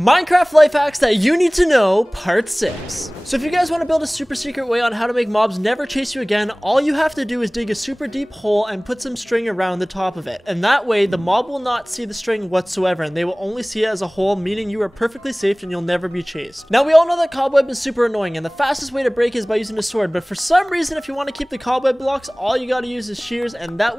Minecraft life hacks that you need to know, part 6. So if you guys want to build a super secret way on how to make mobs never chase you again, all you have to do is dig a super deep hole and put some string around the top of it. And that way, the mob will not see the string whatsoever, and they will only see it as a hole, meaning you are perfectly safe and you'll never be chased. Now we all know that cobweb is super annoying, and the fastest way to break is by using a sword, but for some reason, if you want to keep the cobweb blocks, all you gotta use is shears, and that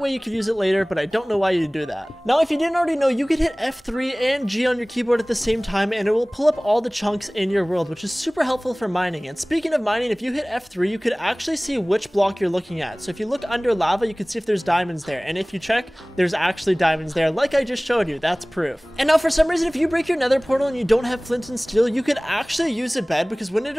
way you can use it later, but I don't know why you'd do that. Now if you didn't already know, you could hit F3 and G on your keyboard at the same time, and it will pull up all the chunks in your world, which is super helpful for mining. And speaking of mining, if you hit F3, you could actually see which block you're looking at. So if you look under lava, you can see if there's diamonds there. And if you check, there's actually diamonds there, like I just showed you. That's proof. And now for some reason, if you break your nether portal and you don't have flint and steel, you could actually use a bed because when it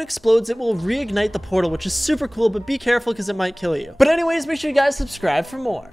explodes, it will reignite the portal, which is super cool, but be careful because it might kill you. But anyways, make sure you guys subscribe for more.